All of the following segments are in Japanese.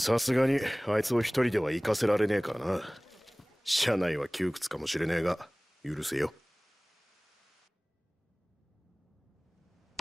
さすがにあいつを一人では行かせられねえからな。車内は窮屈かもしれねえが許せよ。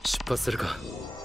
出発するか。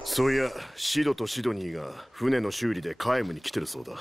そういやシドとシドニーが船の修理でカエムに来てるそうだ。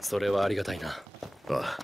それはありがたいな。ああ。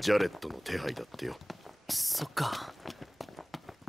ジャレットの手配だってよ。そっか。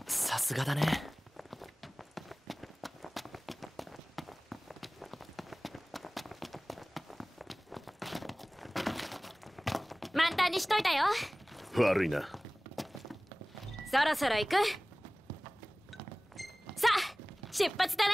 さすがだねタンにしといたよ。悪いな。そろそろ行く。さあ出発だね。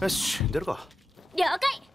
よし出るか。了解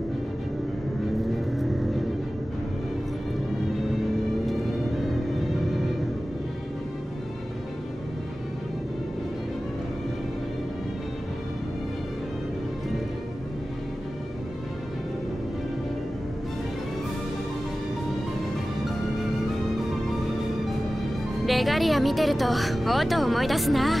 てるとオートを思い出すな。あ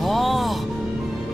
あ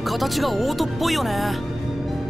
形がオートっぽいよね。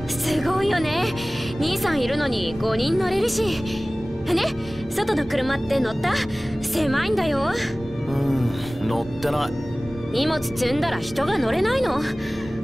すごいよね。兄さんいるのに5人乗れるし。ね外の車って乗った？狭いんだよ。うん乗ってない。荷物積んだら人が乗れないの。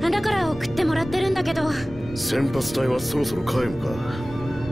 だから送ってもらってるんだけど。先発隊はそろそろカエムか。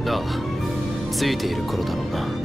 ああついている頃だろうな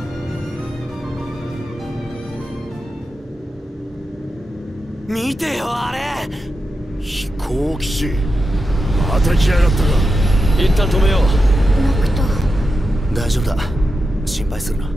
見てよあれ。飛行機師。また来やがったか。一旦止めよう。ノクト大丈夫だ。心配するな。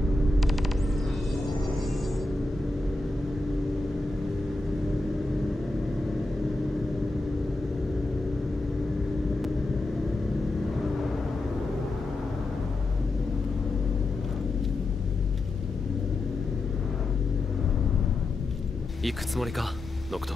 行くつもりか？ノクト。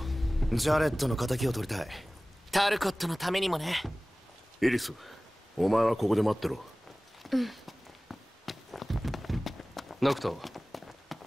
ジャレットの敵を取りたい。タルコットのためにもね。イリスお前はここで待ってろ。ノクト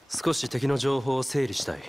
少し敵の情報を整理したい。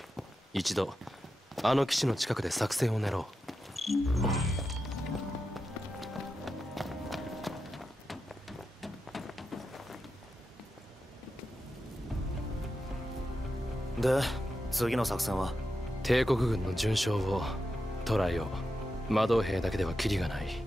一度あの基地の近くで作戦を練ろで次の作戦は？う帝国軍の巡将を捕らえよう。魔導兵だけではキリがない。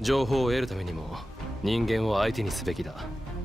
情報を得るためにも人間を相手にすべきだ。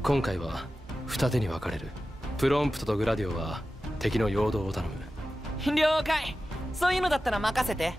今回は二手に分かれる。プロンプトとグラディオは敵の陽動を頼む。了解。そういうのだったら任せて。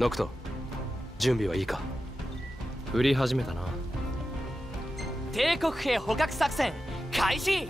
ノクト準備はいいか？売り始めたな。帝国兵捕獲作戦開始。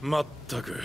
まったく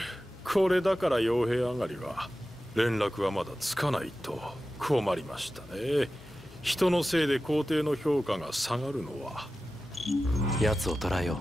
これだから傭兵上がりは連絡はまだつかないと困りましたね。人のせいで皇帝の評価が下がるのは。奴を捕らえよ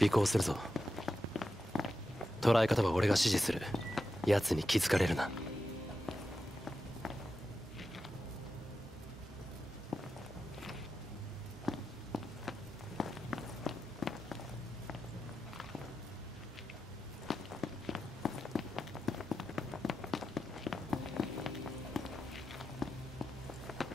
う。尾行するぞ。捕らえ方は俺が指示する。奴に気づかれるな。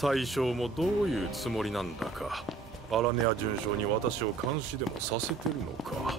最小もどういうつもりなんだか。アラネア准将に私を監視でもさせてるのか。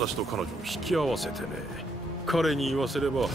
私と彼女を引き合わせてね。彼に言わせれば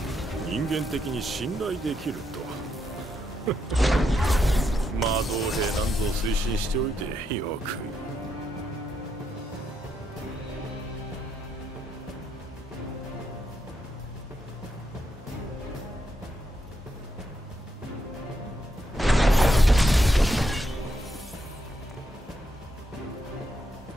人間的に信頼できると。魔導兵なんぞ推進しておいてよく。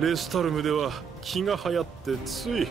レスタルムでは気が流行ってつい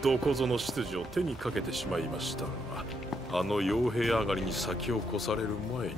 どこぞの執事を手にかけてしまいましたがあの傭兵上がりに先を越される前に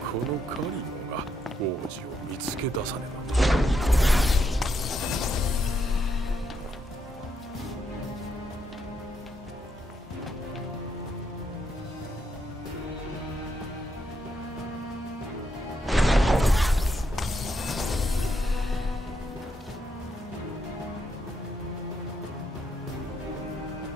このカリノが王子を見つけ出さねば。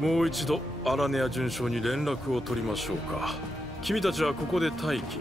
もう一度アラネア准将に連絡を取りましょうか。君たちはここで待機。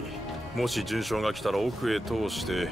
もし准将が来たら奥へ通して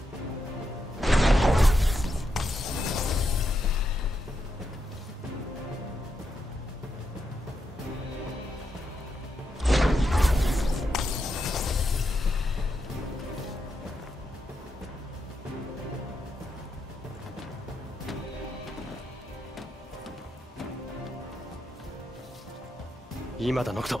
今だノクト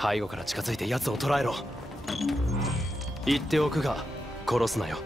背後から近づいて奴を捕らえろ。言っておくが殺すなよ。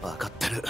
分かってる。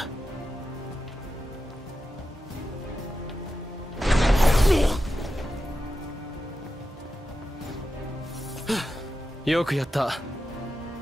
よくやった。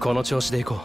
この調子で行こ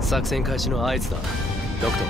う。作戦開始の合図だ。ドクト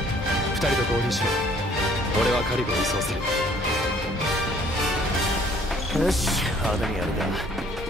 二人と合流しろ。俺はカリブを移送するよし派手にやるか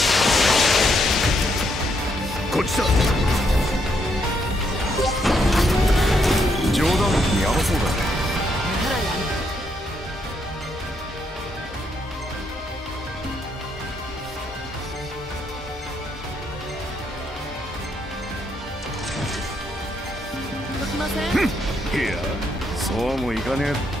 そうもいかねあ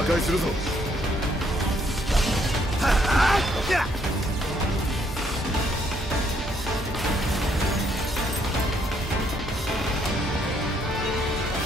破壊するぞ。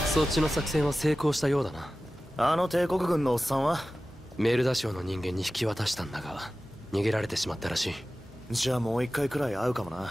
そっちの作戦は成功したようだな。あの帝国軍のおっさんは？メルダ省の人間に引き渡したんだが逃げられてしまったらしい。じゃあもう一回くらい会うかもな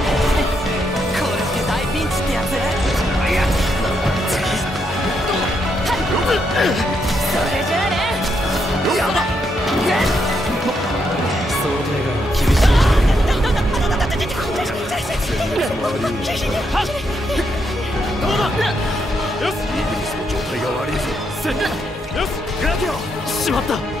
しまった。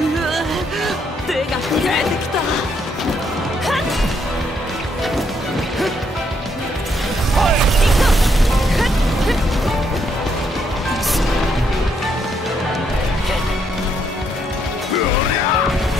手が震えてきた。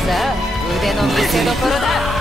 さあ腕の見せどころだ。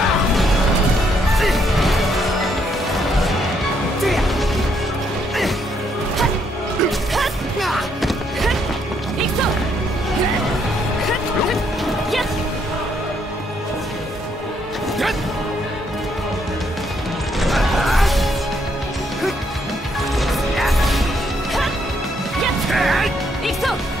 急ぐ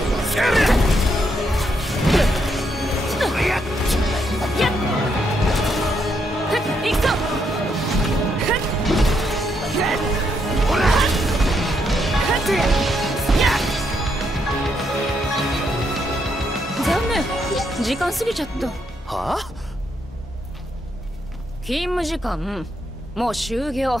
時間もう終業。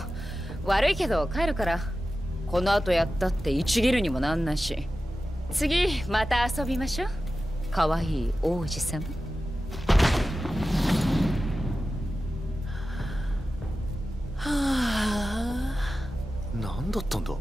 悪いけど帰るから。この後やったって一ギルにもなんないし。次また遊びましょう。かわいい王子様。何だったんだ？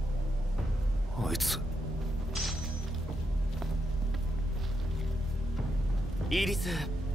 あいつ。イリス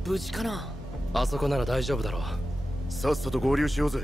無事かな？あそこなら大丈夫だろうさっさと合流しようぜ。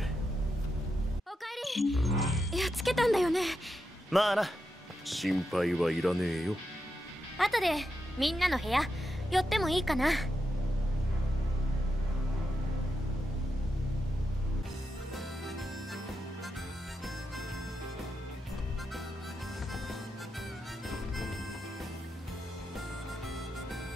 おかえり。やっつけたんだよね。まあな。心配はいらねえよ。後でみんなの部屋寄ってもいいかな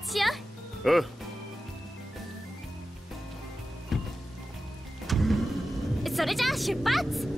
発しよあうそれじゃあ出発。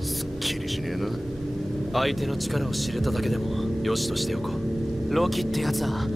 すっきりしねえな。相手の力を知れただけでもよしとしておこう。ロキってやつは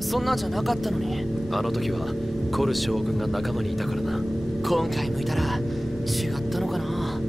そんなんじゃなかったのに。あの時はコル将軍が仲間にいたからな。今回向いたら違ったのかな。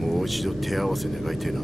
もう一度手合わせ願いてえな。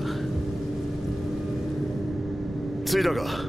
着いたか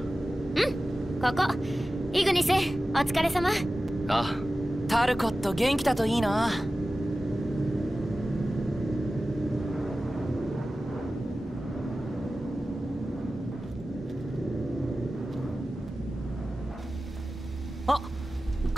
ここ。イグニスお疲れ様。あ。タルコット元気だといいな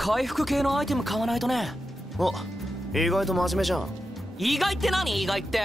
回復系のアイテム買わないとね。お意外と真面目じゃん。意外って何？意外って。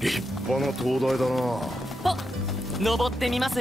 立派な灯台だな。あ登ってみます？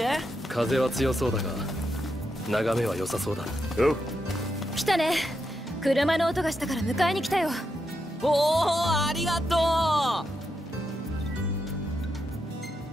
風は強そうだが眺めは良さそうだ。よ。来たね。車の音がしたから迎えに来たよ。おおありがと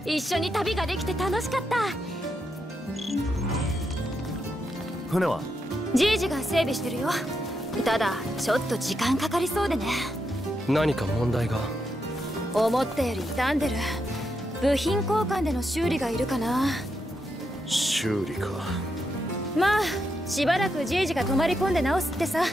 一緒に旅ができて楽しかった。船は？じいじが整備してるよ。ただちょっと時間かかりそうでね。何か問題が？思ったより傷んでる。部品交換での修理がいるかな。修理か。まあしばらくじいじが泊まり込んで直すってさ。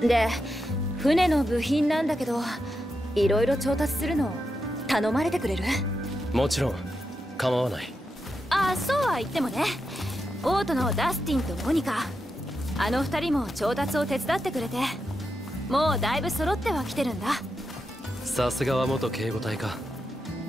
で船の部品なんだけどいろいろ調達するの頼まれてくれる？もちろん構わない。ああそうは言ってもね。オートのダスティンとモニカ。あの二人も調達を手伝ってくれて。もうだいぶ揃っては来てるんだ。さすがは元警護隊か。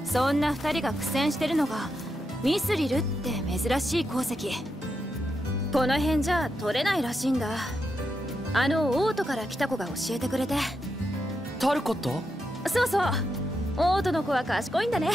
そんな二人が苦戦してるのがミスリルって珍しい鉱石この辺じゃ取れないらしいんだ。あのオートから来た子が教えてくれて。タルコット？そうそう。オートの子は賢いんだね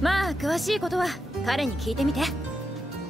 まあ詳しいことは彼に聞いてみて。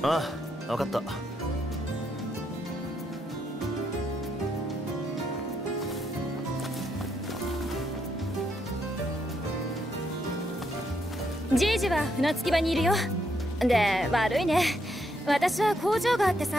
ああ分かった。じいじは船着き場にいるよ。で悪いね。私は工場があってさ。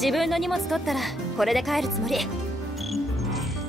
自分の荷物取ったらこれで帰るつもり。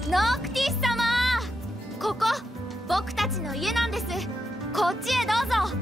ノクティス様！ここ僕たちの家なんですこっちへどうぞ。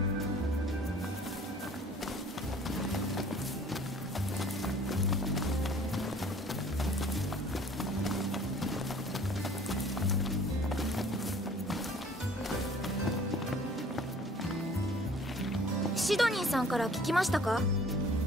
シドニーさんから聞きましたか？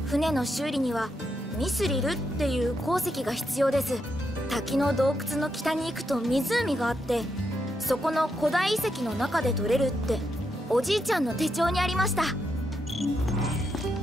船の修理にはミスリルっていう鉱石が必要です。滝の洞窟の北に行くと湖があってそこの古代遺跡の中で取れるって。おじいちゃんの手帳にありました。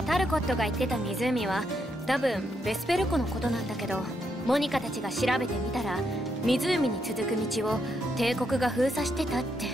タルコットが言ってた湖は多分ベスペル湖のことなんだけどモニカたちが調べてみたら湖に続く道を帝国が封鎖してたって。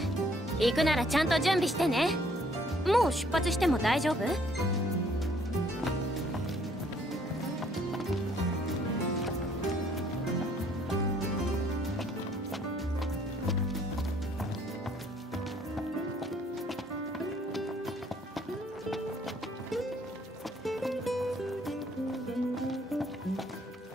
行くならちゃんと準備してね。もう出発しても大丈夫？